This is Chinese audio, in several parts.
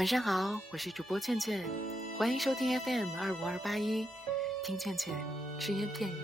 晚上好，我是主播倩倩，欢迎收听 FM 二五二八一，听倩倩只言片语。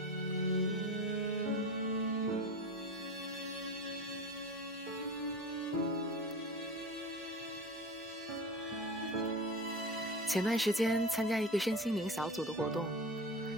前段时间参加一个身心灵小组的活动，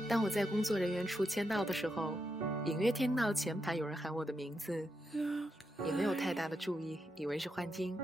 当我在工作人员处签到的时候，隐约听到前排有人喊我的名字，也没有太大的注意，以为是幻听。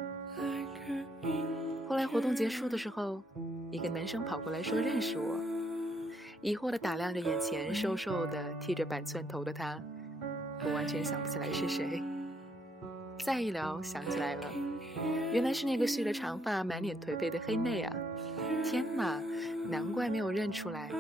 在活动结束的时候，一个男生跑过来说认识我，疑惑的打量着眼前瘦瘦的、剃着板寸头的他，我完全想不起来是谁。再一聊，想起来了，原来是那个蓄了长发、满脸颓废的黑妹啊！天哪，难怪没有认出来，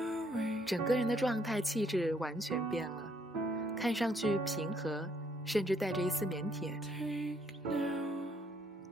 整个人的状态、气质完全变了，看上去平和，甚至带着一丝腼腆。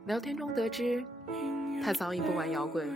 聊天中得知。他早已不玩摇滚，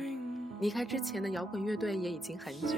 离开之前的摇滚乐队也已经很久。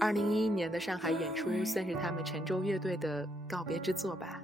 二零一一年的上海演出算是他们陈州乐队的告别之作吧。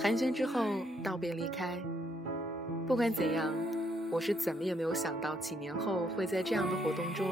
寒暄之后道别离开，不管怎样，我是怎么也没有想到几年后会在这样的活动中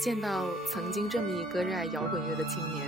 见到曾经这么一个热爱摇滚乐的青年，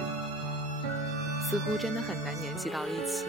似乎真的很难联系到一起。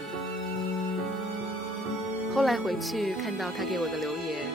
后来回去看到他给我的留言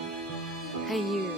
：“Hey you，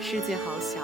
世界好小。”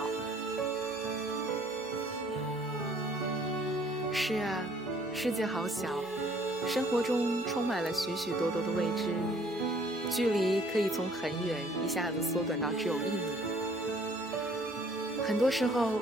是啊，世界好小，生活中充满了许许多多的未知，距离可以从很远一下子缩短到只有一米。很多时候，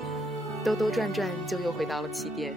兜兜转转就又回到了起点。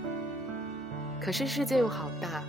可是世界又好大，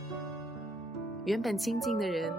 原本亲近的人，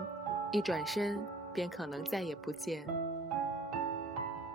一转身。便可能再也不见。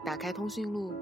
打开通讯录，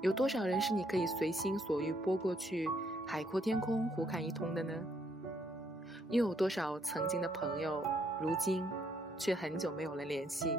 有多少人是你可以随心所欲拨过去，海阔天空，胡侃一通的呢？又有多少曾经的朋友，如今却很久没有了联系？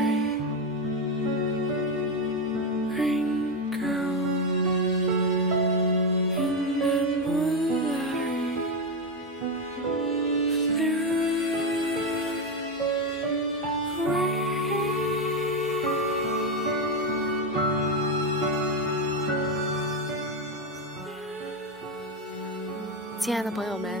亲爱的朋友们，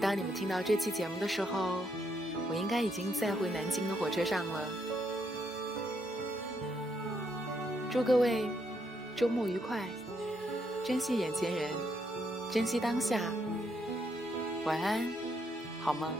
当你们听到这期节目的时候，我应该已经在回南京的火车上了。祝各位周末愉快，珍惜眼前人，珍惜当下，晚安，好梦。